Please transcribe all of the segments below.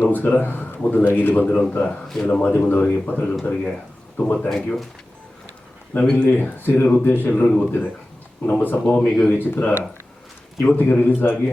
ನಮಸ್ಕಾರ. ಮೊದಲಾಗಿ ಇಲ್ಲಿ ಬಂದಿರುವಂಥ ಎಲ್ಲ ಮಾಧ್ಯಮದವರಿಗೆ, ಪತ್ರಕರ್ತರಿಗೆ ತುಂಬ ಥ್ಯಾಂಕ್ ಯು ನಾವಿಲ್ಲಿ ಸೇರಿರೋ ಉದ್ದೇಶ ಎಲ್ಲರಿಗೂ ಗೊತ್ತಿದೆ. ನಮ್ಮ ಸಂಭವ ಈ ಚಿತ್ರ ಇವತ್ತಿಗೆ ರಿಲೀಸ್ ಆಗಿ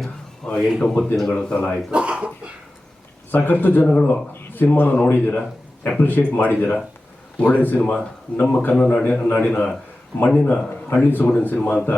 ಎಂಟೊಂಬತ್ತು ದಿನಗಳ ಕಾಲ ಆಯಿತು. ಸಾಕಷ್ಟು ಜನಗಳು ಸಿನಿಮಾನ ನೋಡಿದ್ದೀರಾ ಅಪ್ರಿಷಿಯೇಟ್ ಮಾಡಿದ್ದೀರಾ? ಒಳ್ಳೆಯ ಸಿನಿಮಾ, ನಮ್ಮ ಕನ್ನಡ ನಾಡಿ, ನಾಡಿನ ಮಣ್ಣಿನ ಹಳ್ಳಿ ಸೊಗಡಿನ ಸಿನಿಮಾ ಅಂತ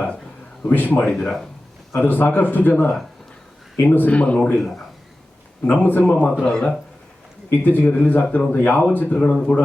ವಿಶ್ ಮಾಡಿದ್ದೀರಾ? ಆದರೆ ಸಾಕಷ್ಟು ಜನ ಇನ್ನೂ ಸಿನಿಮಾ ನೋಡಲಿಲ್ಲ. ನಮ್ಮ ಸಿನಿಮಾ ಮಾತ್ರ ಅಲ್ಲ, ಇತ್ತೀಚೆಗೆ ರಿಲೀಸ್ ಆಗ್ತಿರುವಂಥ ಯಾವ ಚಿತ್ರಗಳನ್ನು ಕೂಡ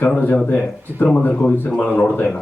ಕನ್ನಡ ಜನತೆ ಚಿತ್ರಮಂದಿರಕ್ಕೆ ಹೋಗಿ ಸಿನಿಮಾನ ನೋಡ್ತಾ ಇಲ್ಲ.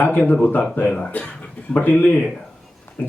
ಯಾಕೆ ಅಂತ ಗೊತ್ತಾಗ್ತಾ ಇಲ್ಲ. ಬಟ್ ಇಲ್ಲಿ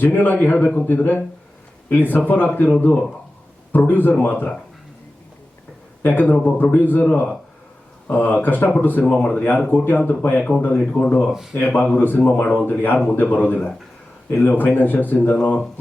ಜೆನ್ಯೂನ್ ಆಗಿ ಹೇಳಬೇಕು ಅಂತಿದ್ರೆ, ಇಲ್ಲಿ ಸಫರ್ ಆಗ್ತಿರೋದು ಪ್ರೊಡ್ಯೂಸರ್ ಮಾತ್ರ. ಯಾಕಂದ್ರೆ ಒಬ್ಬ ಪ್ರೊಡ್ಯೂಸರ್ ಕಷ್ಟಪಟ್ಟು ಸಿನಿಮಾ ಮಾಡಿದ್ರೆ, ಯಾರು ಕೋಟ್ಯಾಂತರ ರೂಪಾಯಿ ಅಕೌಂಟಲ್ಲಿ ಇಟ್ಕೊಂಡು, ಏ, ಬಾಗೂರು, ಸಿನಿಮಾ ಮಾಡು ಅಂತೇಳಿ ಯಾರು ಮುಂದೆ ಬರೋದಿಲ್ಲ. ಇಲ್ಲಿ ಫೈನಾನ್ಷಿಯಲ್ಸ್ ಇಂದನೋ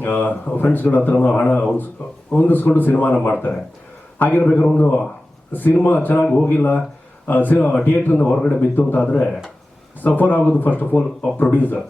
ಫ್ರೆಂಡ್ಸ್ಗಳ ಹತ್ರನೋ ಹಣ ಹೊಂದ್ಸ್- ಹೊಂದಿಸ್ಕೊಂಡು ಸಿನಿಮಾನ ಮಾಡ್ತಾರೆ. ಹಾಗಿರ್ಬೇಕಾದ್ರೆ ಒಂದು ಸಿನಿಮಾ ಚೆನ್ನಾಗಿ ಹೋಗಿಲ್ಲ ಥಿಯೇಟ್ರಿಂದ ಹೊರಗಡೆ ಬಿತ್ತು ಅಂತಾದರೆ ಸಫರ್ ಆಗೋದು ಫಸ್ಟ್ ಆಫ್ ಆಲ್ ಪ್ರೊಡ್ಯೂಸರ್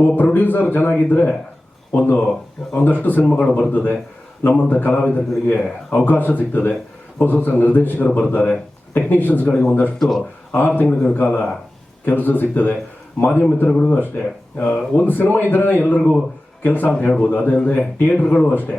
ಓ ಪ್ರೊಡ್ಯೂಸರ್ ಚೆನ್ನಾಗಿದ್ದರೆ ಒಂದು, ಒಂದಷ್ಟು ಸಿನಿಮಾಗಳು ಬರ್ತದೆ. ನಮ್ಮಂಥ ಕಲಾವಿದರಿಗೆ ಅವಕಾಶ ಸಿಗ್ತದೆ. ಹೊಸ ಹೊಸ ನಿರ್ದೇಶಕರು ಬರ್ತಾರೆ. ಟೆಕ್ನಿಷಿಯನ್ಸ್ಗಳಿಗೆ ಒಂದಷ್ಟು ಆರು ತಿಂಗಳ ಕಾಲ ಕೆಲಸ ಸಿಗ್ತದೆ. ಮಾಧ್ಯಮ ಮಿತ್ರಗಳಿಗೂ ಅಷ್ಟೇ. ಒಂದು ಸಿನಿಮಾ ಇದ್ರೆ ಎಲ್ರಿಗೂ ಕೆಲಸ ಅಂತ ಹೇಳ್ಬೋದು. ಅದಲ್ಲದೆ ಥಿಯೇಟ್ರ್ಗಳು ಅಷ್ಟೇ.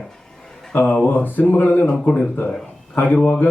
ಸಿನಿಮಾಗಳನ್ನೇ ನಂಬ್ಕೊಂಡಿರ್ತಾರೆ. ಹಾಗಿರುವಾಗ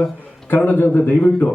ಕನ್ನಡ ಜನತೆ ದಯವಿಟ್ಟು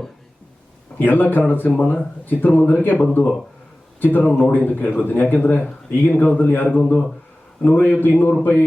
ಎಲ್ಲ ಕನ್ನಡ ಸಿನಿಮಾನ ಚಿತ್ರಮಂದಿರಕ್ಕೆ ಬಂದು ಚಿತ್ರವನ್ನು ನೋಡಿ ಅಂತ ಕೇಳ್ಕೊತೀನಿ. ಯಾಕೆಂದ್ರೆ ಈಗಿನ ಕಾಲದಲ್ಲಿ ಯಾರಿಗೊಂದು ನೂರೈವತ್ತು, ಇನ್ನೂರು ರೂಪಾಯಿ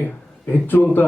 ಹೆಚ್ಚು ಅಂತ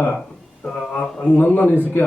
ನನ್ನ ಅನಿಸಿಕೆ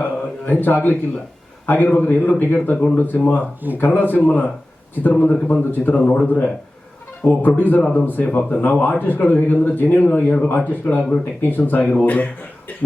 ಹೆಚ್ಚು ಆಗ್ಲಿಕ್ಕಿಲ್ಲ ಹಾಗಿರ್ಬೇಕಾದ್ರೆ ಎಲ್ಲರೂ ಟಿಕೆಟ್ ತಗೊಂಡು ಸಿನಿಮಾ, ಕನ್ನಡ ಸಿನಿಮಾನ ಚಿತ್ರಮಂದಿರಕ್ಕೆ ಬಂದು ಚಿತ್ರ ನೋಡಿದ್ರೆ ಪ್ರೊಡ್ಯೂಸರ್ ಆದವನು ಸೇಫ್ ಆಗ್ತಾರೆ ನಾವು ಆರ್ಟಿಸ್ಟ್ಗಳು ಹೇಗಂದ್ರೆ ಜೆನ್ಯೂನ್ ಆಗಿ ಹೇಳ್ಬೇಕು. ಟೆಕ್ನಿಷಿಯನ್ಸ್ ಆಗಿರ್ಬೋದು.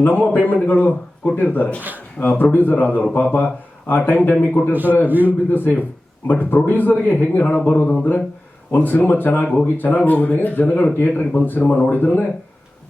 ನಮ್ಮ ಪೇಮೆಂಟ್ಗಳು ಕೊಟ್ಟಿರ್ತಾರೆ. ಪ್ರೊಡ್ಯೂಸರ್ ಆದವರು, ಪಾಪ, ಆ ಟೈಮ್ ಟೈಮಿಗೆ ಕೊಟ್ಟಿರ್ತಾರೆ. We will be the safe but ಪ್ರೊಡ್ಯೂಸರ್ಗೆ ಹೆಂಗೆ ಹಣ ಬರೋದು ಅಂದರೆ, ಒಂದು ಸಿನಿಮಾ ಚೆನ್ನಾಗಿ ಹೋಗಿ, ಚೆನ್ನಾಗಿ ಹೋಗೋದಂಗೆ ಜನಗಳು ಥಿಯೇಟ್ರಿಗೆ ಬಂದು ಸಿನಿಮಾ ನೋಡಿದ್ರೆ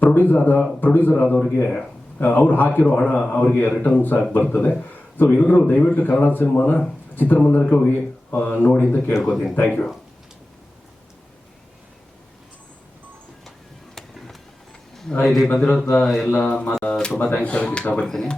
ಪ್ರೊಡ್ಯೂಸರ್ ಆದ ಪ್ರೊಡ್ಯೂಸರ್ ಆದವರಿಗೆ ಅವ್ರು ಹಾಕಿರೋ ಹಣ ಅವರಿಗೆ ರಿಟರ್ನ್ಸ್ ಆಗಿ ಬರ್ತದೆ. ಸೊ ಎಲ್ಲರೂ ದಯವಿಟ್ಟು ಕನ್ನಡ ಸಿನಿಮಾನ ಚಿತ್ರಮಂದಿರಕ್ಕೆ ಹೋಗಿ ನೋಡಿ ಅಂತ ಕೇಳ್ಕೊತೀನಿ. ಥ್ಯಾಂಕ್ ಯು ಇಲ್ಲಿ ಬಂದಿರೋದ ಎಲ್ಲ ತುಂಬಾ ಥ್ಯಾಂಕ್ಸ್ ಹೇಳಕ್ ಇಷ್ಟಪಡ್ತೀನಿ.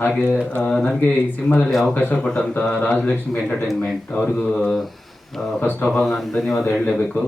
ಹಾಗೆ ನನಗೆ ಈ ಸಿನಿಮಾದಲ್ಲಿ ಅವಕಾಶ ಕೊಟ್ಟಂತ ರಾಜಲಕ್ಷ್ಮಿ ಎಂಟರ್ಟೈನ್ಮೆಂಟ್ ಅವ್ರಿಗೂ ಫಸ್ಟ್ ಆಫ್ ಆಲ್ ನಾನು ಧನ್ಯವಾದ ಹೇಳಲೇಬೇಕು.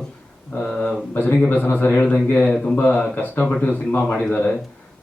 ಭಜನಿಗೆ ಬಸನ ಸರ್ ಹೇಳ್ದಂಗೆ ತುಂಬಾ ಕಷ್ಟಪಟ್ಟು ಸಿನಿಮಾ ಮಾಡಿದ್ದಾರೆ.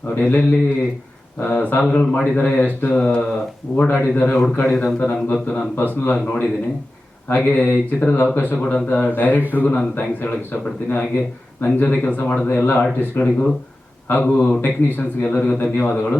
ಅವ್ರು ಎಲ್ಲೆಲ್ಲಿ ಸಾಲ್ಗಳು ಮಾಡಿದ್ದಾರೆ, ಎಷ್ಟು ಓಡಾಡಿದ್ದಾರೆ, ಹುಡ್ಕಾಡಿದ್ದಾರೆ ಅಂತ ನನ್ಗೆ ಗೊತ್ತು. ನಾನು ಪರ್ಸ್ನಲ್ ಆಗಿ ನೋಡಿದ್ದೀನಿ. ಹಾಗೆ ಈ ಚಿತ್ರದ ಅವಕಾಶ ಕೊಟ್ಟಂತ ಡೈರೆಕ್ಟ್ರಿಗೂ ನಾನು ಥ್ಯಾಂಕ್ಸ್ ಹೇಳಕ್ ಇಷ್ಟಪಡ್ತೀನಿ. ಹಾಗೆ ನನ್ನ ಜೊತೆ ಕೆಲಸ ಮಾಡಿದ ಎಲ್ಲ ಆರ್ಟಿಸ್ಟ್ಗಳಿಗೂ ಹಾಗೂ ಟೆಕ್ನಿಷಿಯನ್ಸ್ಗೆ ಎಲ್ಲರಿಗೂ ಧನ್ಯವಾದಗಳು.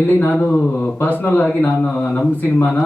ಇಲ್ಲಿ ನಾನು ಪರ್ಸ್ನಲ್ ಆಗಿ ನಾನು ನಮ್ಮ ಸಿನಿಮಾನ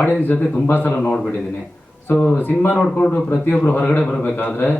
ಆಡಿಯನ್ಸ್ ಜೊತೆ ತುಂಬಾ ಸಲ ನೋಡ್ಬಿಟ್ಟಿದ್ದೀನಿ. ಸೊ ಸಿನಿಮಾ ನೋಡಿಕೊಂಡು ಪ್ರತಿಯೊಬ್ಬರು ಹೊರಗಡೆ ಬರಬೇಕಾದ್ರೆ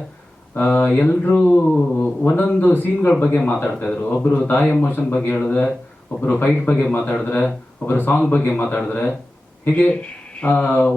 ಎಲ್ಲರೂ ಒಂದೊಂದು ಸೀನ್ಗಳ ಬಗ್ಗೆ ಮಾತಾಡ್ತಾ ಇದ್ರು. ಒಬ್ಬರು ತಾಯಿ ಎಮೋಷನ್ ಬಗ್ಗೆ ಹೇಳಿದ್ರೆ ಒಬ್ಬರು ಫೈಟ್ ಬಗ್ಗೆ ಮಾತಾಡಿದ್ರೆ ಒಬ್ಬರು ಸಾಂಗ್ ಬಗ್ಗೆ ಮಾತಾಡಿದ್ರೆ. ಹೀಗೆ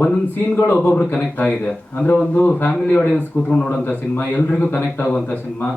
ಒಂದೊಂದು ಸೀನ್ಗಳು ಒಬ್ಬೊಬ್ರು ಕನೆಕ್ಟ್ ಆಗಿದೆ. ಅಂದ್ರೆ ಒಂದು ಫ್ಯಾಮಿಲಿ ಆಡಿಯನ್ಸ್ ಕೂತ್ಕೊಂಡು ನೋಡೋಂಥ ಸಿನಿಮಾ ಎಲ್ರಿಗೂ ಕನೆಕ್ಟ್ ಆಗುವಂಥ ಸಿನಿಮಾ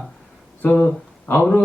ಸೊ ಅವರು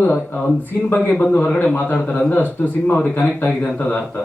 ಒಂದು ಸೀನ್ ಬಗ್ಗೆ ಬಂದು ಹೊರಗಡೆ ಮಾತಾಡ್ತಾರೆ ಅಂದ್ರೆ ಅಷ್ಟು ಸಿನಿಮಾ ಅವ್ರಿಗೆ ಕನೆಕ್ಟ್ ಆಗಿದೆ ಅಂತ ಅರ್ಥ.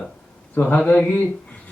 ಸೊ ಹಾಗಾಗಿ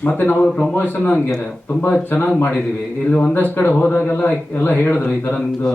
ಮತ್ತೆ ನಾವು ಪ್ರಮೋಷನ್ ಹಂಗೆ ತುಂಬಾ ಚೆನ್ನಾಗಿ ಮಾಡಿದೀವಿ. ಇಲ್ಲಿ ಒಂದಷ್ಟು ಕಡೆ ಹೋದಾಗೆಲ್ಲ ಎಲ್ಲ ಹೇಳಿದ್ರು, ಈ ತರ ನಿಮ್ದು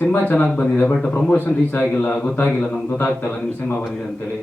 ಸಿನಿಮಾ ಚೆನ್ನಾಗಿ ಬಂದಿದೆ ಬಟ್ ಪ್ರಮೋಷನ್ ರೀಚ್ ಆಗಿಲ್ಲ, ಗೊತ್ತಾಗಿಲ್ಲ, ನಮ್ಗೆ ಗೊತ್ತಾಗ್ತಾ ಇಲ್ಲ ನಿಮ್ ಸಿನಿಮಾ ಬಂದಿದೆ ಅಂತೇಳಿ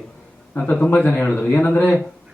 ಅಂತ ತುಂಬಾ ಜನ ಹೇಳಿದ್ರು. ಏನಂದ್ರೆ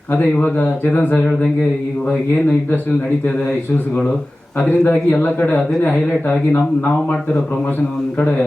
ಅದೇ ಇವಾಗ ಚೇತನ್ ಸರ್ ಹೇಳ್ದಂಗೆ ಇವಾಗ ಏನು ಇಂಡಸ್ಟ್ರಿಯಲ್ಲಿ ನಡೀತಾ ಇದೆ ಇಶ್ಯೂಸ್ಗಳು ಅದರಿಂದಾಗಿ ಎಲ್ಲ ಕಡೆ ಅದೇನೇ ಹೈಲೈಟ್ ಆಗಿ ನಮ್ಮ ನಾವು ಮಾಡ್ತಿರೋ ಪ್ರಮೋಷನ್ ಒಂದು ಕಡೆ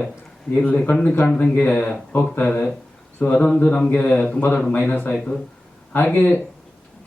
ಇಲ್ಲಿ ಕಣ್ಣು ಕಾಣ್ದಂಗೆ ಹೋಗ್ತಾ ಇದೆ. ಸೊ ಅದೊಂದು ನಮಗೆ ತುಂಬ ದೊಡ್ಡ ಮೈನಸ್ ಆಯಿತು. ಹಾಗೆ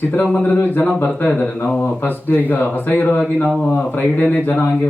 ಚಿತ್ರಮಂದಿರದಲ್ಲಿ ಜನ ಬರ್ತಾ ಇದ್ದಾರೆ. ನಾವು ಫಸ್ಟ್ ಈಗ ಹೊಸ ಇರುವಾಗಿ ನಾವು ಫ್ರೈಡೇನೇ ಜನ ಹಂಗೆ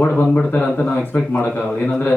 ಓಡ್ ಬಂದ್ಬಿಡ್ತಾರೆ ಅಂತ ನಾವು ಎಕ್ಸ್ಪೆಕ್ಟ್ ಮಾಡೋಕ್ಕಾಗಲ್ಲ. ಏನಂದ್ರೆ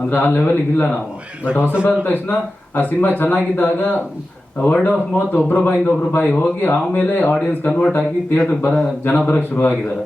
ಅಂದ್ರೆ ಆ ಲೆವೆಲ್ಗೆ ಇಲ್ಲ ನಾವು. ಬಟ್ ಹೊಸ ಬಂದ ತಕ್ಷಣ ಆ ಸಿನಿಮಾ ಚೆನ್ನಾಗಿದ್ದಾಗ ವರ್ಡ್ ಆಫ್ ಮೌತ್ ಒಬ್ಬರ ಬಾಯಿಂದ ಒಬ್ಬರ ಬಾಯಿ ಹೋಗಿ ಆಮೇಲೆ ಆಡಿಯನ್ಸ್ ಕನ್ವರ್ಟ್ ಆಗಿ ಥಿಯೇಟರ್ ಬರ ಜನ ಬರಕ್ ಶುರುವಾಗಿದ್ದಾರೆ.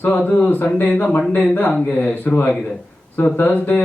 ಸೊ ಅದು ಸಂಡೇಯಿಂದ ಮಂಡೇಯಿಂದ ಹಂಗೆ ಶುರುವಾಗಿದೆ. ಸೊ ಥರ್ಸ್ಡೇ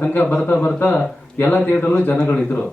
ತನಕ ಬರ್ತಾ ಬರ್ತಾ ಎಲ್ಲ ಥಿಯೇಟರ್ಲು ಜನಗಳಿದ್ರು.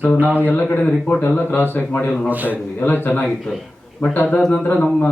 ಸೊ ನಾವು ಎಲ್ಲ ಕಡೆ ರಿಪೋರ್ಟ್ ಎಲ್ಲ ಕ್ರಾಸ್ ಚೆಕ್ ಮಾಡಿ ಎಲ್ಲ ನೋಡ್ತಾ ಇದ್ವಿ. ಎಲ್ಲ ಚೆನ್ನಾಗಿತ್ತು. ಬಟ್ ಅದಾದ ನಂತರ ನಮ್ಮ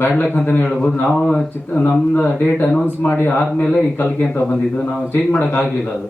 ಬ್ಯಾಡ್ ಲಕ್ ಅಂತಾನೆ ಹೇಳ್ಬೋದು. ನಾವು ಚಿತ್, ನಮ್ದು ಡೇಟ್ ಅನೌನ್ಸ್ ಮಾಡಿ ಆದ್ಮೇಲೆ ಈ ಕಲ್ಕೆ ಅಂತ ಬಂದಿದ್ದು. ನಾವು ಚೇಂಜ್ ಮಾಡಕ್ ಆಗ್ಲಿಲ್ಲ ಅದು.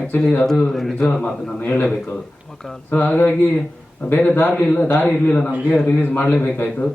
ಆಕ್ಚುಲಿ ಅದು ನಿಜವಾದ ಮಾತು ನಾನು ಹೇಳಲೇಬೇಕು ಅದು. ಸೊ ಹಾಗಾಗಿ ಬೇರೆ ದಾರಿ ಇಲ್ಲ ದಾರಿ ಇರಲಿಲ್ಲ ನಮಗೆ ರಿಲೀಸ್ ಮಾಡ್ಲೇಬೇಕಾಯ್ತು.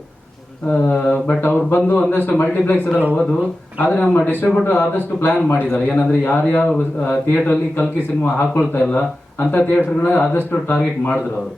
ಬಟ್ ಅವ್ರು ಬಂದು ಒಂದಷ್ಟು ಮಲ್ಟಿಪ್ಲೆಕ್ಸ್ ಎಲ್ಲ ಓದು ಆದ್ರೆ ನಮ್ಮ ಡಿಸ್ಟ್ರಿಬ್ಯೂಟರ್ ಆದಷ್ಟು ಪ್ಲಾನ್ ಮಾಡಿದ್ದಾರೆ. ಏನಂದ್ರೆ ಯಾರ್ಯಾವ ಥಿಯೇಟರ್ ಅಲ್ಲಿ ಕಲ್ಕಿ ಸಿನಿಮಾ ಹಾಕೊಳ್ತಾ ಇಲ್ಲ ಅಂತ ಥಿಯೇಟರ್ಗಳನ್ನ ಆದಷ್ಟು ಟಾರ್ಗೆಟ್ ಮಾಡಿದ್ರು ಅವರು.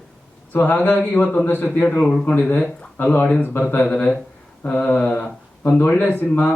ಸೊ ಹಾಗಾಗಿ ಇವತ್ತು ಒಂದಷ್ಟು ಥಿಯೇಟರ್ ಉಳ್ಕೊಂಡಿದೆ. ಅಲ್ಲೂ ಆಡಿಯನ್ಸ್ ಬರ್ತಾ ಇದ್ದಾರೆ ಒಂದು ಒಳ್ಳೆ ಸಿನಿಮಾ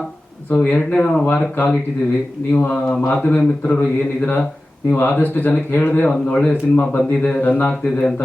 ಸೊ ಎರಡನೇ ವಾರಕ್ಕೆ ಕಾಲಿಟ್ಟಿದ್ದೀವಿ ನೀವು ಮಾಧ್ಯಮ ಮಿತ್ರರು ಏನಿದ್ದೀರಾ ನೀವು ಆದಷ್ಟು ಜನಕ್ಕೆ ಹೇಳಿದೆ ಒಂದು ಒಳ್ಳೆ ಸಿನಿಮಾ ಬಂದಿದೆ, ರನ್ ಆಗ್ತಿದೆ ಅಂತ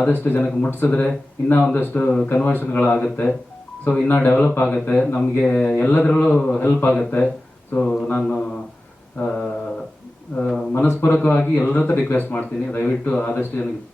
ಆದಷ್ಟು ಜನಕ್ಕೆ ಮುಟ್ಟಿಸಿದ್ರೆ ಇನ್ನೂ ಒಂದಷ್ಟು ಕನ್ವರ್ಷನ್ಗಳಾಗುತ್ತೆ ಸೊ ಇನ್ನೂ ಡೆವಲಪ್ ಆಗುತ್ತೆ. ನಮಗೆ ಎಲ್ಲದರಲ್ಲೂ ಹೆಲ್ಪ್ ಆಗುತ್ತೆ. ಸೊ ನಾನು ಮನಸ್ಪೂರ್ವಕವಾಗಿ ಎಲ್ಲರ ಹತ್ರ ರಿಕ್ವೆಸ್ಟ್ ಮಾಡ್ತೀನಿ. ದಯವಿಟ್ಟು ಆದಷ್ಟು ಜನಕ್ಕೆ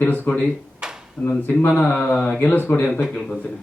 ತಿಳಿಸ್ಕೊಡಿ. ನನ್ನ ಸಿನಿಮಾನ ಗೆಲ್ಲಿಸ್ಕೊಡಿ ಅಂತ ಕೇಳ್ಕೊತೀನಿ